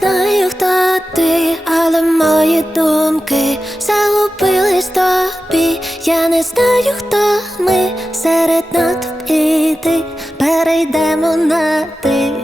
знаю, хто ти, але мої думки загубились тобі. Я не знаю, хто ми серед натовп і ти перейдемо на ти.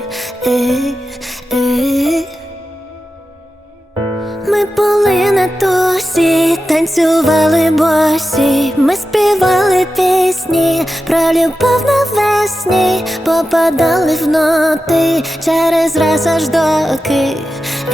Тусі, танцювали босі, ми співали пісні про любов навесні, попадали в ноти через раз аж доки.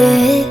Е,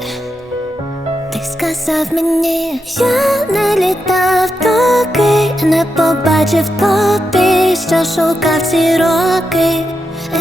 ти сказав мені, я не літав, доки не побачив тобі, що шукав ці роки.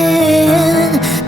Е,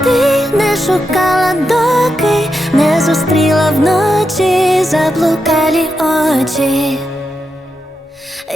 ти не шукала, доки не зустріла вночі заблукалі очі.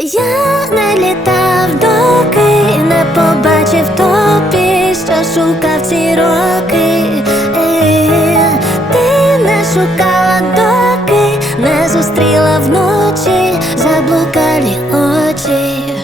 Я не літав, доки не побачив тобі, що шукав ці роки. Е, Ти не шукала, доки не зустріла вночі заблукалі очі.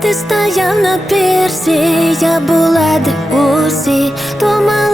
Ти стояв на пірсі, я була де усі, думала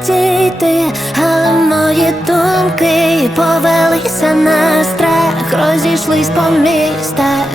підійти, але мої думки повелися на страх, розійшлись по містах.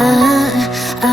А, а,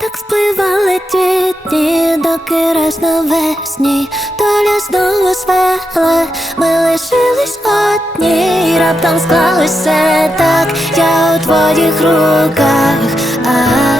так спливали ті дні, доки раз навесні Доля знову звела, ми лишились одні, раптом склалося так, я у твоїх руках. А,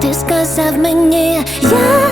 ти сказав мені, я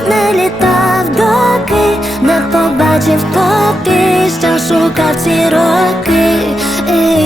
побачив тобі, що шукав ці роки. І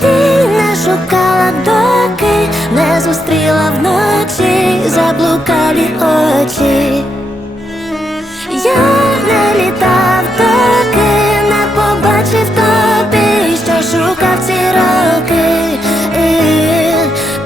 ти не шукала, доки не зустріла вночі заблукалі очі. Я не літав, доки не побачив тобі, що шукав ці роки. І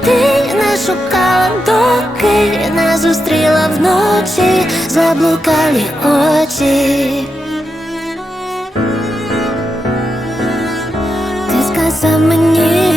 ти не шукала, доки не зустріла вночі заблукали очі. Ти сказав мені,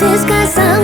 ти сказав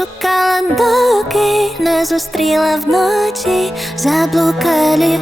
шукала, доки не зустріла вночі заблукалі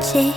очі.